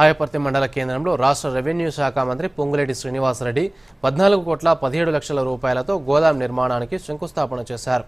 ఆయపర్తి మండల కేంద్రంలో రాష్ట్ర రెవెన్యూ శాఖ మంత్రి పొంగులేటి శ్రీనివాసరెడ్డి పద్నాలుగు కోట్ల పదిహేడు లక్షల రూపాయలతో గోదాం నిర్మాణానికి శంకుస్థాపన చేశారు.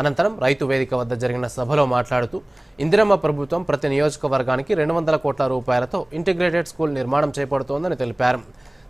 అనంతరం రైతు వేదిక వద్ద జరిగిన సభలో మాట్లాడుతూ ఇందిరమ్మ ప్రభుత్వం ప్రతి నియోజకవర్గానికి రెండు వందల కోట్ల రూపాయలతో ఇంటిగ్రేటెడ్ స్కూల్ నిర్మాణం చేపడుతోందని తెలిపారు.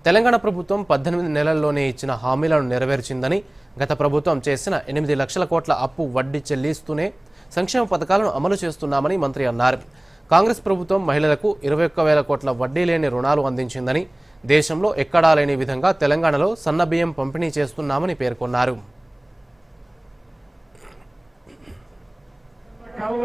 తెలంగాణ ప్రభుత్వం పద్దెనిమిది నెలల్లోనే ఇచ్చిన హామీలను నెరవేర్చిందని గత ప్రభుత్వం చేసిన ఎనిమిది లక్షల కోట్ల అప్పు వడ్డీ చెల్లిస్తూనే సంక్షేమ పథకాలను అమలు చేస్తున్నామని మంత్రి అన్నారు. కాంగ్రెస్ ప్రభుత్వం మహిళలకు ఇరవై ఒక్క వేల కోట్ల వడ్డీ లేని రుణాలు అందించిందని దేశంలో ఎక్కడా లేని విధంగా తెలంగాణలో సన్నబియ్యం పంపిణీ చేస్తున్నామని పేర్కొన్నారు.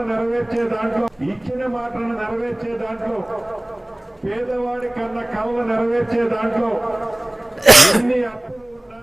నెరవేర్చే దాంట్లో ఇచ్చిన నెరవేర్చే దాంట్లో పేదవాడి కన్నా నెరవేర్చే దాంట్లో ఎన్ని అప్పులు ఉన్నా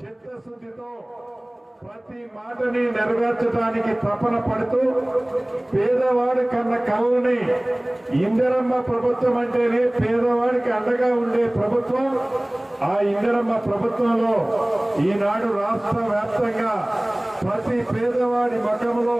చిత్తశుద్ధితో ప్రతి మాటని నెరవేర్చడానికి తపన పడుతూ పేదవాడి కన్న కళని ఇందిరమ్మ ప్రభుత్వం అంటేనే పేదవాడికి అండగా ఉండే ప్రభుత్వం. ఆ ఇందిరమ్మ ప్రభుత్వంలో ఈనాడు రాష్ట్ర వ్యాప్తంగా ప్రతి పేదవాడి మఠంలో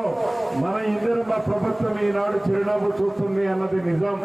మన ఇందిరమ్మ ప్రభుత్వం ఈనాడు చిరునవ్వు చూస్తుంది అన్నది నిజం.